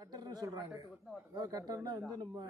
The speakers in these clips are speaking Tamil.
கட்டர்னு சொல்கிறாங்க அதாவது கட்டர்னா வந்து நம்ம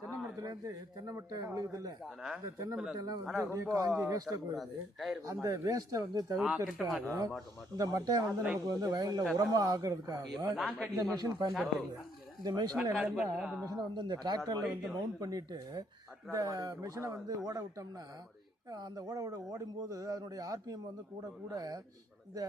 தென்னை மரத்துலேருந்து தென்னை மட்டை விழுகுது இல்லை அந்த தென்னை மட்டையெல்லாம் வந்து அப்படியே காஞ்சி வேஸ்ட்டாக போயிடுது அந்த வேஸ்ட்டை வந்து தவிர்க்கிறதுக்காகவும் இந்த மட்டையை வந்து நமக்கு வந்து வயலில் உரமாக ஆக்குறதுக்காகவும் இந்த மிஷின் பயன்படுத்துது இந்த மிஷின் என்னன்னா இந்த மிஷினை வந்து இந்த டிராக்டரில் வந்து மவுண்ட் பண்ணிட்டு இந்த மிஷினை வந்து ஓட விட்டோம்னா அந்த ஓட விட ஓடும்போது அதனுடைய ஆர்பிஎம் வந்து கூட கூட இந்த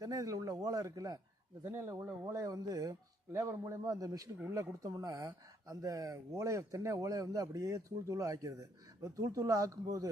தென்னையில் உள்ள ஓலை இருக்குல்ல இந்த தென்னையில் உள்ள ஓலையை வந்து லேபர் மூலயமா அந்த மிஷினுக்கு உள்ளே கொடுத்தோம்னா அந்த ஓலையை தென்னை ஓலையை வந்து அப்படியே தூள் தூளாக ஆக்கிடுது தூள் தூளாக ஆக்கும்போது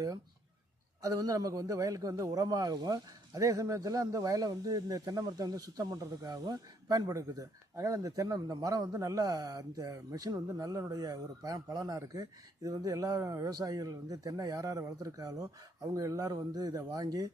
அது வந்து நமக்கு வந்து வயலுக்கு வந்து உரமாகவும் அதே சமயத்தில் அந்த வயலை வந்து இந்த தென்னை மரத்தை வந்து சுத்தம் பண்ணுறதுக்காகவும் பயன்படுக்குது. அதனால் இந்த தென்னை இந்த மரம் வந்து நல்லா இந்த மிஷின் வந்து நல்லனுடைய ஒரு ப பலனாக இருக்குது இது வந்து எல்லா விவசாயிகள் வந்து தென்னை யார் யார் வளர்த்துருக்காங்களோ அவங்க எல்லாரும் வந்து இதை வாங்கி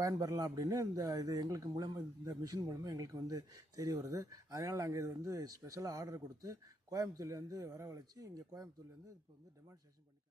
பயன்பெறலாம் அப்படின்னு இந்த இது எங்களுக்கு மூலமாக இந்த மிஷின் மூலமாக எங்களுக்கு வந்து தெரிய வருது. அதனால் நாங்கள் இது வந்து ஸ்பெஷலாக ஆர்டர் கொடுத்து கோயம்புத்தூர்லேருந்து வரவழைச்சி இங்கே கோயம்புத்தூர்லேருந்து இப்போ வந்து டெமான்ஸ்ட்ரேஷன் பண்ணி